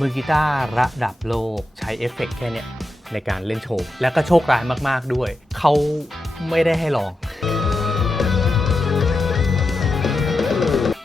มือกีตาร์ระดับโลกใช้เอฟเฟกต์แค่เนี้ยในการเล่นโชว์ แล้วก็โชคร้ายมาก ๆ ด้วย เขาไม่ได้ให้ลอง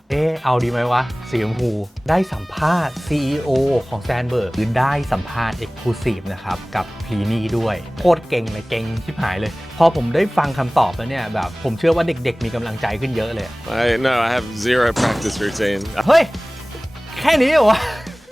เอะเอาดีไหมวะ สีชมพูได้สัมภาษณ์ CEO ของแซนเบิร์กหรือได้สัมภาษณ์ Exclusive นะครับ กับพลีนี่ด้วย โคตรเก่งเลยเก่งชิบหายเลย พอผมได้ฟังคำตอบแล้วเนี่ย แบบผมเชื่อว่าเด็กๆ มีกำลังใจขึ้นเยอะเลย I no, I have zero practice routine. เฮ้ย แค่นี้เหรอวะ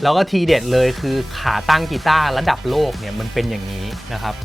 แล้วก็ทีเด็ดเลยคือขาตั้งกีตาร์ระดับโลกเนี่ยมันเป็นอย่างนี้นะครับ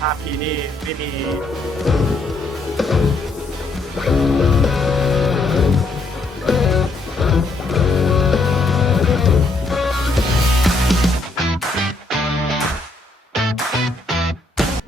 ภาพพีนี่ไม่มี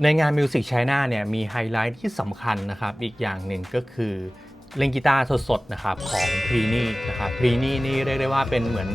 ในงาน Music China เนี่ยมีไฮไลท์ที่สำคัญนะครับ อีกอย่างหนึ่งก็คือเล่นกีตาร์สดๆนะครับของพรีนี่นะครับพรีนี่นี่เรียกได้ว่าเป็นเหมือน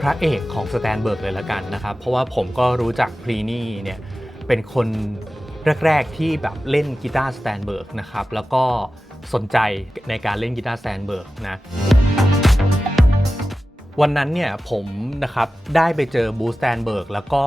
พระเอกของสแตนเบิร์กเลยละกันนะครับ เพราะว่าผมก็รู้จักพรีนี่เนี่ยเป็นคนแรก ๆ ที่แบบเล่นกีตาร์สแตนเบิร์กนะครับ แล้วก็สนใจในการเล่นกีตาร์สแตนเบิร์กนะวันนั้นเนี่ยผมนะครับได้ไปเจอบูสแตนเบิร์กแล้วก็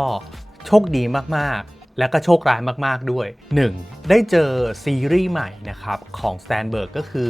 โชคดีมากๆ แล้วก็โชคร้ายมากๆด้วย 1. ได้เจอซีรีส์ใหม่นะครับของ s t a n b e r g ก็คือ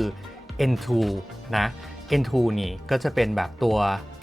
N2 นะ N2 นี่ก็จะเป็นแบบตัว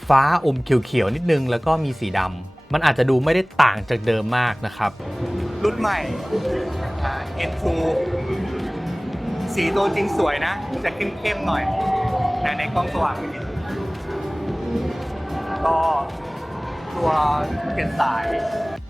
ฟ้าอมเขียวๆนิดนึง แล้วก็มีสีดำมันอาจจะดูไม่ได้ต่างจากเดิมมากนะครับ รุ่นใหม่ N2 สีตัวจริงสวยนะ จะเข้มๆหน่อย แต่ในกล้องสว่างไม่เห็นก็ตัวเก็นสาย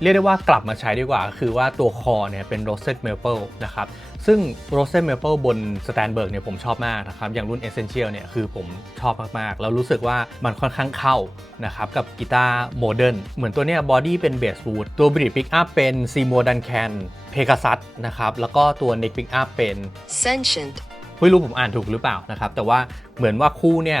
เรียกได้ว่ากลับมาใช้ดีกว่า คือว่าตัวคอเนี่ยเป็น roasted maple นะครับ ซึ่ง roasted maple บน Stanberg เนี่ยผมชอบมากนะครับ อย่างรุ่น essential เนี่ยคือผมชอบมาก ๆ แล้วรู้สึกว่ามันค่อนข้างเข้านะครับ กับกีตาร์โมเดิร์นเหมือนตัวเนี้ยบอดี้เป็น bass wood ตัว bridge pick up เป็น Seymour Duncan Pegasus นะครับ แล้วก็ตัว neck pick up เป็น Sentient. ไม่รู้ผมอ่านถูกหรือเปล่านะครับ แต่ว่าเหมือนว่าคู่เนี่ย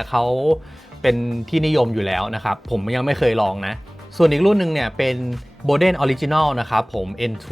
เขาเป็นที่นิยมอยู่แล้วนะครับ ผมยังไม่เคยลองนะ ส่วนอีกรุ่นหนึ่งเนี่ยเป็น b o d e n Original นะครับผม N2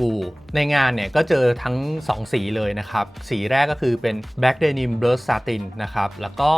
ในงานเนี่ยก็เจอทั้ง 2 สีเลยนะครับ สีแรกก็คือเป็น Black Denim Blur Satin นะครับ แล้วก็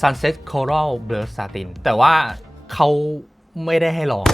Sunset Coral Blur Satin แต่ว่าเขาไม่ได้ให้ลอง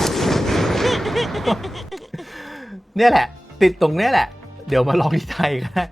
เนี่ยแหละ ติดตรงเนี้ยแหละ เดี๋ยวมาลองที่ไทยก็ได้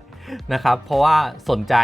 นะครับ เพราะว่าสนใจ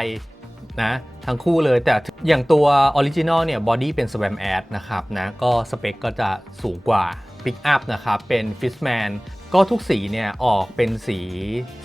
นะ ทั้งคู่เลย แต่อย่างตัวออริจินอลเนี่ยบอดี้เป็น SWAM Ad นะครับนะก็สเปคก็จะสูงกว่า Pick Up นะครับเป็น Fishman ก็ทุกสีเนี่ยออกเป็นสี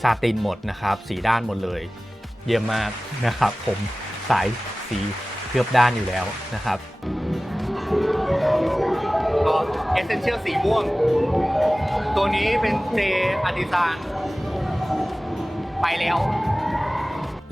ซาตินหมดนะครับ สีด้านหมดเลย เยี่ยมมากนะครับผมสายสีเคลือบด้านอยู่แล้วนะครับก็ Essential สีม่วง ตัวนี้เป็นเจอาร์ติซานไปแล้ว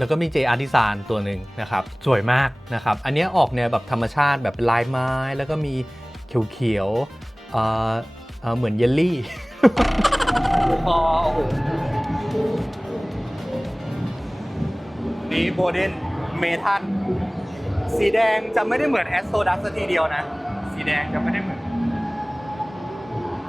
แล้วก็มีเจอาร์ติซานตัวหนึ่งนะครับ สวยมากนะครับ อันนี้ออกแนวแบบธรรมชาติแบบเป็นลายไม้ แล้วก็มีเขียวๆเอ่อเอ่อเหมือนเยลลี่พอนี่โบเดนเมทัลสีแดงจะไม่ได้เหมือนแอสโ d ดัสทีเดียวนะ สีแดงจะไม่ได้เหมือน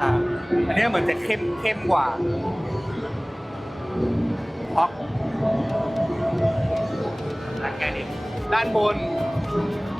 อ่า อันนี้เหมือนจะเข้มเข้มกว่า ฮอกแบล็กแกนิตด้านบน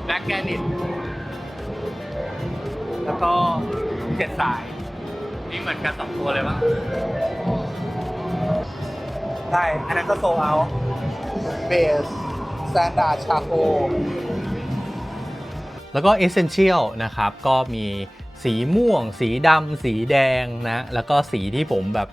แบล็กแกนิตแล้วก็เจ็ดสาย นี่เหมือนกันสองตัวเลยปะใช่ อันนั้นก็โซเอาเบสแซนดาชาโคแล้วก็ Essential นะครับ ก็มีสีม่วง สีดำ สีแดงนะ แล้วก็สีที่ผมแบบ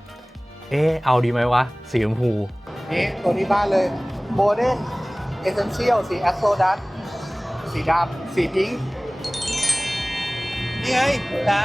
เออเอาดีไหมวะ สีชมพู นี่ตัวนี้บ้านเลยโบเดนเอเซนเชียลสีแอสโซดัสสีดำสีพิงค์นี่ไงนะ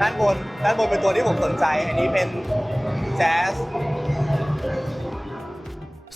ด้านบนด้านบนเป็นตัวที่ผมสนใจ อันนี้เป็นแจ๊ส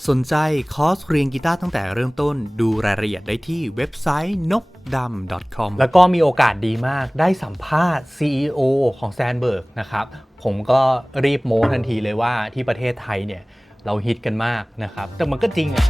สนใจคอร์สเรียนกีตาร์ตั้งแต่เริ่มต้นดูรายละเอียดได้ที่เว็บไซต์ nokdam.com แล้วก็มีโอกาสดีมากได้สัมภาษณ์ CEO ของ s t a n b e r g นะครับ ผมก็รีบโม้ทันทีเลยว่าที่ประเทศไทยเนี่ยเราฮิตกันมากนะครับ แต่มันก็จริงอะ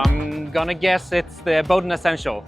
I'm gonna guess it's the Bowden Essential.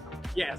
yes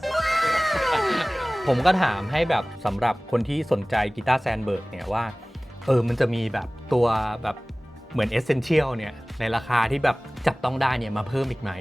ผมก็ถามให้แบบสำหรับคนที่สนใจกีตาร์แซนเบิร์กเนี่ยว่า เออมันจะมีแบบตัวแบบเหมือนเอเซนเชียลเนี่ยในราคาที่แบบจับต้องได้เนี่ยมาเพิ่มอีกไหม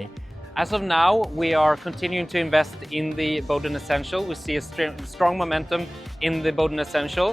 As of now, we are continuing to invest in the Bowden Essential. We see a str- strong momentum in the Bowden Essential,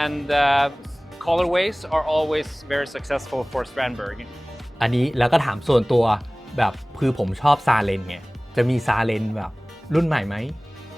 and uh, colorways are always very successful for Strandberg. อันนี้แล้วก็ถามส่วนตัวแบบคือผมชอบซาเลนไงจะมีซาเลนแบบรุ่นใหม่ไหม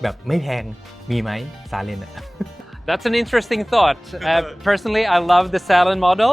แบบไม่แพงมีไหมซาเลนอะ That's an interesting thought. Uh, personally, I love the Salon model,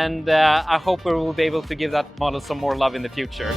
and uh, I hope we will be able to give that model some more love in the future.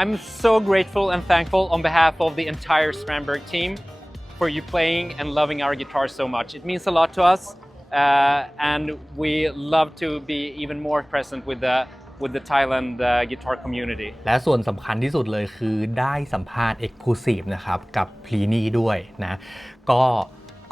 I'm so grateful and thankful on behalf of the entire Strandberg team for you playing and loving our guitar so much. It means a lot to us, uh, and we love to be even more present with the with the Thailand uh, guitar community. และส่วนสำคัญที่สุดเลยคือได้สัมภาษณ์ Exclusive นะครับ กับพลีนี่ด้วยนะ ก็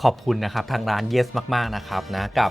ขอบคุณนะครับทางร้าน Yes มาก ๆ นะครับนะกับ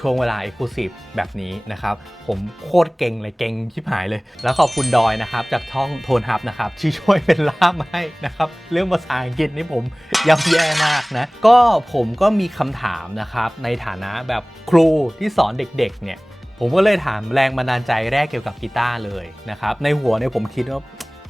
ช่วงเวลา Exclusive แบบนี้นะครับ ผมโคตรเก่งเลยเก่งชิบหายเลย แล้วขอบคุณดอยนะครับ จากช่องโทนฮับนะครับ ที่ช่วยเป็นล่ามให้นะครับ เรื่องภาษาอังกฤษนี่ผมย่ำแย่มากนะ ก็ผมก็มีคำถามนะครับ ในฐานะแบบครูที่สอนเด็กๆเนี่ยผมก็เลยถามแรงบันดาลใจแรกเกี่ยวกับกีตาร์เลยนะครับ ในหัวเนี่ยผมคิดว่า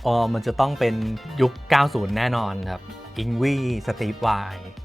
อ๋อมันจะต้องเป็นยุค 90 แน่นอนครับ อิงวีสตีฟไว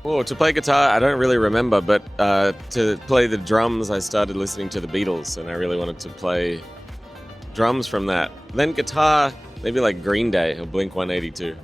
Oh, to play guitar, I don't really remember, but uh, to play the drums, I started listening to the Beatles, and I really wanted to play drums from that. Then guitar, maybe like Green Day or Blink 182.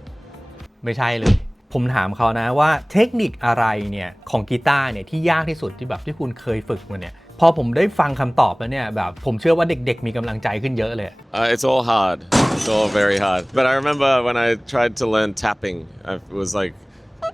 ไม่ใช่เลย ผมถามเขานะว่าเทคนิคอะไรเนี่ยของกีตาร์เนี่ยที่ยากที่สุดที่แบบที่คุณเคยฝึกมาเนี่ย พอผมได้ฟังคำตอบแล้วเนี่ยแบบผมเชื่อว่าเด็กๆ มีกำลังใจขึ้นเยอะเลย Uh, it's all hard. It's all very hard. But I remember when I tried to learn tapping, I it was like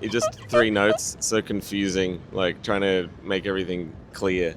it just three notes, so confusing, like trying to make everything clear.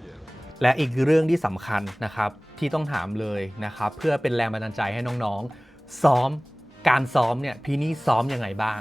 และอีกเรื่องที่สำคัญนะครับที่ต้องถามเลยนะครับเพื่อเป็นแรงบันดาลใจให้น้องๆ ซ้อมการซ้อมเนี่ยพี่นี่ซ้อมยังไงบ้าง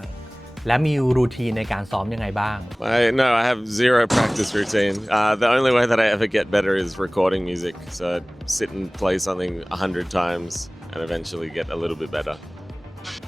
และมีรูทีนในการซ้อมยังไงบ้าง I no, I have zero practice routine. Uh, the only way that I ever get better is recording music. So I sit and play something a hundred times and eventually get a little bit better.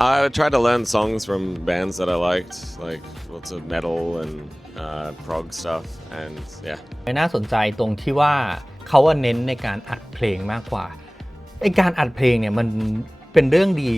I try to learn songs from bands that I liked, like lots of metal and uh, prog stuff, and yeah. น่าสนใจตรงที่ว่าเขาว่าเน้นในการอัดเพลงมากกว่าไอการอัดเพลงเนี่ยมันเป็นเรื่องดี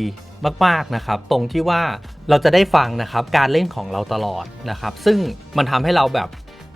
มากๆนะครับ ตรงที่ว่าเราจะได้ฟังนะครับการเล่นของเราตลอดนะครับ ซึ่งมันทำให้เราแบบ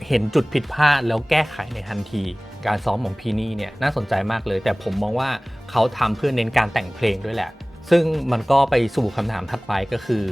เห็นจุดผิดพลาดแล้วแก้ไขในทันที การซ้อมของพีนี่เนี่ยน่าสนใจมากเลย แต่ผมมองว่าเขาทำเพื่อเน้นการแต่งเพลงด้วยแหละ ซึ่งมันก็ไปสู่คำถามถัดไปก็คือ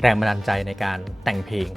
แรงบันดาลใจในการแต่งเพลง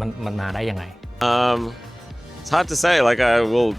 มันมันมาได้ยังไง Um, it's hard to say. Like I will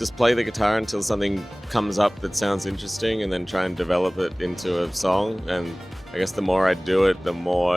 just play the guitar until something comes up that sounds interesting, and then try and develop it into a song. And I guess the more I do it, the more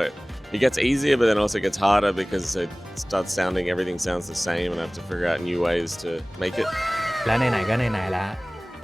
it gets easier, but then also gets harder because it starts sounding everything sounds the same, and I have to figure out new ways to make it. และไหนๆก็ไหนๆแล้ว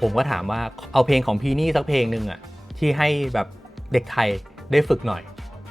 ผมก็ถามว่าเอาเพลงของพี่นี่สักเพลงหนึ่งอะที่ให้แบบเด็กไทยได้ฝึกหน่อย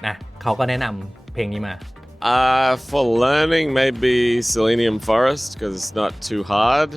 นะเขาก็แนะนำเพลงนี้มา Uh, for learning, maybe Selenium Forest because it's not too hard.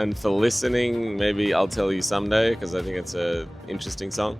And for listening, maybe I'll tell you someday because I think it's a interesting song.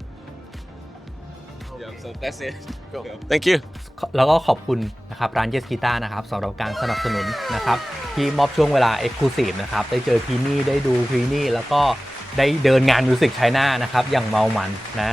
Yeah, so that's it. Thank you. แล้วก็ขอบคุณนะครับร้านเยสกีตานะครับสำหรับการสนับสนุนนะครับที่มอบช่วงเวลา Exclusive นะครับได้เจอพีนี่ได้ดูพีนี่แล้วก็ได้เดินงานมิวสิกไชน่านะครับอย่างเมามันนะ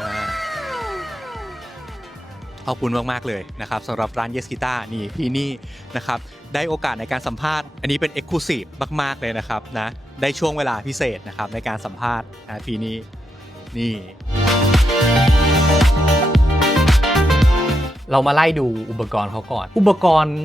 อ่าขอบคุณมาก ๆ เลยนะครับสำหรับร้านเยสกีตานี่พีนี่นะครับได้โอกาสในการสัมภาษณ์ อันนี้เป็น Exclusive มาก ๆ เลยนะครับนะได้ช่วงเวลาพิเศษนะครับในการสัมภาษณ์นะพีนี่นี่ เรามาไล่ดูอุปกรณ์เขาก่อน อุปกรณ์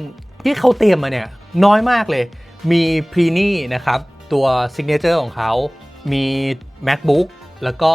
ที่เขาเตรียมมาเนี่ยน้อยมากเลย มีพรีนี่นะครับตัวซิกเนเจอร์ของเขามี MacBook แล้วก็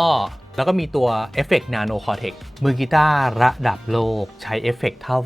แล้วก็มีตัว Effect Nano Cortex มือกีตาร์ระดับโลกใช้เอฟเฟกต์เท่า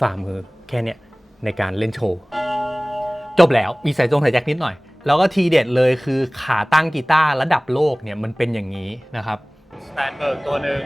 ฝ่ามือแค่เนี้ยในการเล่นโชว์ จบแล้วมีสายจงสายแจ็คนิดหน่อย แล้วก็ทีเด็ดเลยคือขาตั้งกีตาร์ระดับโลกเนี่ยมันเป็นอย่างนี้นะครับสแตนเบิร์กตัวหนึ่ง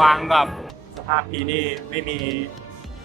วางแบบส ภาพพีนี่ไม่มี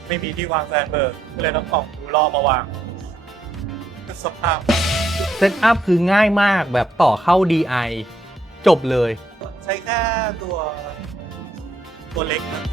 ไม่มีที่วางสแตนเบิร์กก็เลยต้องกล่องดูรอบมาวางสภาพเซตอัพคือง่ายมากแบบต่อเข้า DI จบเลย ใช้แค่ตัวตัวเล็กนะ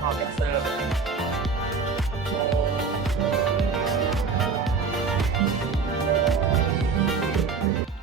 ต่อเท็กเซ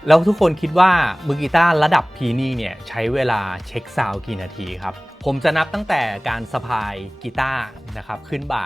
แล้วทุกคนคิดว่ามือกีตาร์ระดับพีนี่เนี่ยใช้เวลาเช็คซาวกี่นาทีครับ ผมจะนับตั้งแต่การสะพายกีตาร์นะครับขึ้นบ่า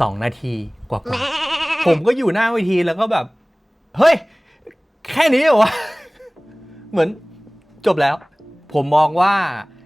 สองนาทีกว่าๆผมก็อยู่หน้าเวทีแล้วก็แบบ เฮ้ย แค่นี้เหรอวะ เหมือนจบแล้ว ผมมองว่า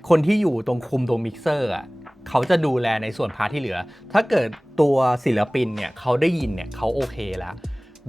คนที่อยู่ตรงคุมตรงมิกเซอร์อะเขาจะดูแลในส่วนพาร์ทที่เหลือ ถ้าเกิดตัวศิลปินเนี่ยเขาได้ยินเนี่ยเขาโอเคแล้ว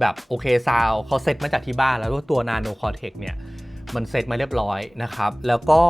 แบบโอเคซาวเขาเซตมาจากที่บ้านแล้วตัว Nano Cortex เนี่ยมันเซตมาเรียบร้อยนะครับ แล้วก็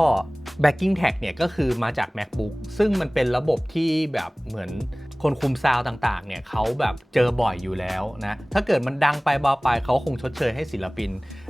backing tag เนี่ยก็คือมาจาก MacBook ซึ่งมันเป็นระบบที่แบบเหมือน คนคุมซาวต่างๆ เนี่ยเขาแบบเจอบ่อยอยู่แล้วนะ ถ้าเกิดมันดังไปเบาไปเขาคงชดเชยให้ศิลปิน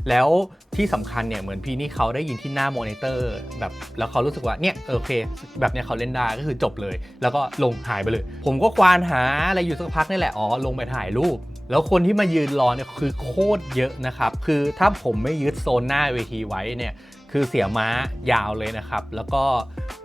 แล้วที่สำคัญเนี่ยเหมือนพี่นี่เขาได้ยินที่หน้ามอนิเตอร์ แบบแล้วเขารู้สึกว่าเนี่ยโอเค แบบเนี้ยเขาเล่นได้ก็คือจบเลย แล้วก็ลงหายไปเลย ผมก็ควานหาอะไรอยู่สักพักนี่แหละอ๋อลงไปถ่ายรูปแล้วคนที่มายืนรอเนี่ยคือโคตรเยอะนะครับ คือถ้าผมไม่ยึดโซนหน้าเวทีไว้เนี่ย คือเสียม้ายาวเลยนะครับ แล้วก็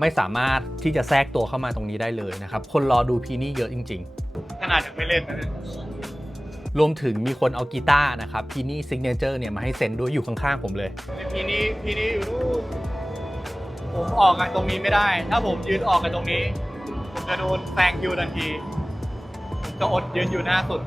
ไม่สามารถที่จะแทรกตัวเข้ามาตรงนี้ได้เลยนะครับ คนรอดูพีนี่เยอะจริง ขนาดยังไม่เล่นนะเนี่ยๆ รวมถึงมีคนเอากีตาร์นะครับพีนี่ซิกเนเจอร์เนี่ยมาให้เซ็นด้วยอยู่ข้างๆผมเลยพีนี้พีนี้อยู่นู่นผมออกกันตรงนี้ไม่ได้ ถ้าผมยืนออกกันตรงนี้ ผมจะโดนแซงคิวทันทีผมจะอดยืนอยู่หน้าสุด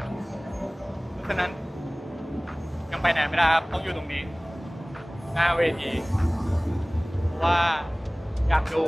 เพราะฉะนั้นยังไปไหนไม่ได้ครับต้องอยู่ตรงนี้ หน้าเวทีเพราะว่าอยากดู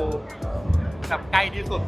แบบใกล้ที่สุด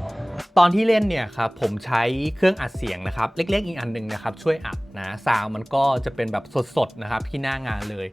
ตอนที่เล่นเนี่ยครับผมใช้เครื่องอัดเสียงนะครับ เล็กๆ อีกอันหนึ่งนะครับ ช่วยอัดนะซาวมันก็จะเป็นแบบสดๆนะครับที่หน้างานเลย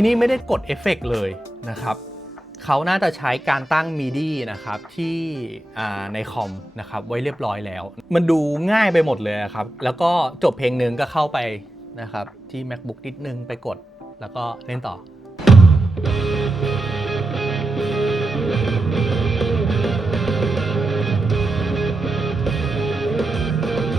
ที่นี่ไม่ได้กดเอฟเฟกต์เลยนะครับเขาน่าจะใช้การตั้ง MIDI นะครับที่ในคอมนะครับไว้เรียบร้อยแล้ว มันดูง่ายไปหมดเลยครับ แล้วก็จบเพลงหนึ่งก็เข้าไปนะครับที่ macbook นิดนึงไปกด แล้วก็เล่นต่อ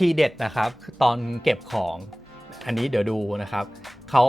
ทีเด็ดนะครับ ตอนเก็บของอันนี้เดี๋ยวดูนะครับ เขา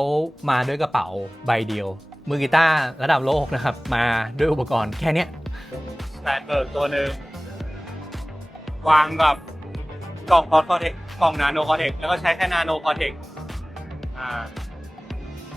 มาด้วยกระเป๋าใบเดียว มือกีตาร์ระดับโลกนะครับ มาด้วยอุปกรณ์แค่เนี้ยสแตนเบิร์กตัวหนึ่งวางกับกล่องคอร์คอเทคกล่องนาโนคอเทคแล้วก็ใช้แค่นาโนคอเทคอ่า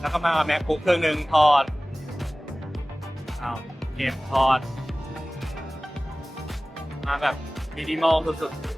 แล้วก็มาแม็กบุ๊กเครื่องหนึ่งถอดอ้าเก็บถอด มาแบบมินิมอลสุดๆ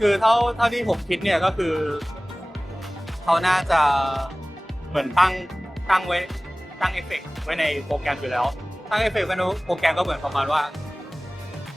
คือเท่าเท่าที่ผมคิดเนี่ยก็คือเขาน่าจะเหมือนตั้งตั้งไว้ตั้งเอฟเฟกต์ไว้ในโปรแกรมอยู่แล้ว ตั้งเอฟเฟกต์ไว้ในโปรแกรมก็เหมือนประมาณว่า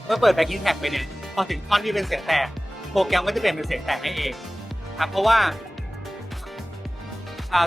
เมื่อเปิดแบ็กกิ้งแท็กไปเนี่ยพอถึงท่อนที่เป็นเสียงแตกโปรแกรมก็จะเปลี่ยนเป็นเสียงแตกให้เองครับเพราะว่า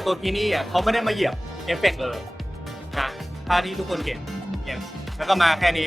ตัวทีนี่อะเขาไม่ได้มาเหยียบเอฟเฟกต์เลยนะถ้าที่ทุกคนเห็นเนี่ยแล้วก็มาแค่นี้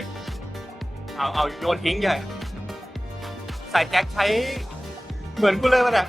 เอาเอาโยนทิ้งเลย ใส่แจ็คใช้เหมือนกูเลยมันอะ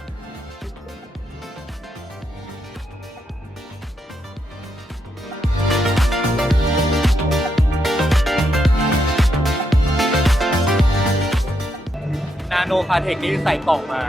นาโนคาเทคนี่ใส่กล่องมา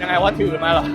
ยังไงว่าถือมาเหรอ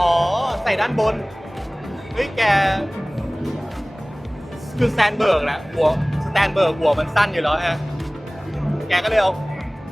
อ๋อ ใส่ด้านบน เฮ้ย แก คือแตนเบิร์กแหละหัว สแตนเบิร์กหัวมันสั้นอยู่แล้วฮะ แกก็เลยเอา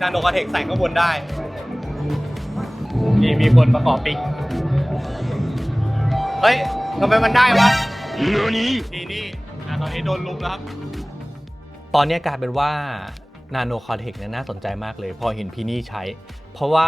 นาโนคาเทคใส่ข้างบนได้ นี่มีคนประกอบปิกเฮ้ยทำไมมันได้วะนี่นี่อะตอนนี้โดนลุมแล้วครับ ตอนนี้กลายเป็นว่า Nano Cortex เนี่ยน่าสนใจมากเลย พอเห็นพี่นี่ใช้ เพราะว่า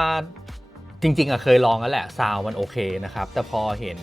จริงๆอะเคยลองแล้วแหละซาวมันโอเคนะครับ แต่พอเห็น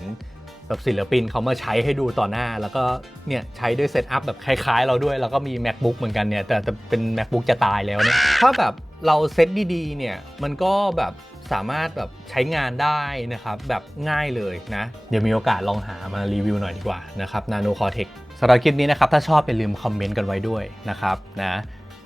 แบบศิลปินเขามาใช้ให้ดูต่อหน้า แล้วก็เนี่ยใช้ด้วยเซตอัพแบบคล้ายๆ เราด้วย แล้วก็มี macbook เหมือนกันเนี่ย แต่แต่เป็น macbook จะตายแล้วเนี่ย ถ้าแบบเราเซตดีๆ เนี่ย มันก็แบบสามารถแบบใช้งานได้นะครับ แบบง่ายเลยนะ เดี๋ยวมีโอกาสลองหามารีวิวหน่อยดีกว่านะครับ Nano Cortex สำหรับคลิปนี้นะครับ ถ้าชอบอย่าลืมคอมเมนต์กันไว้ด้วยนะครับนะ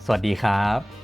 สวัสดีครับ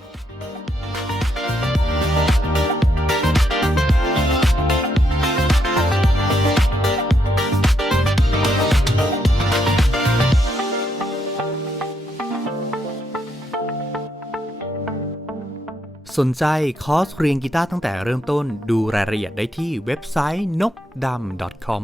สนใจคอร์สเรียนกีตาร์ตั้งแต่เริ่มต้นดูรายละเอียดได้ที่เว็บไซต์นกดำ .com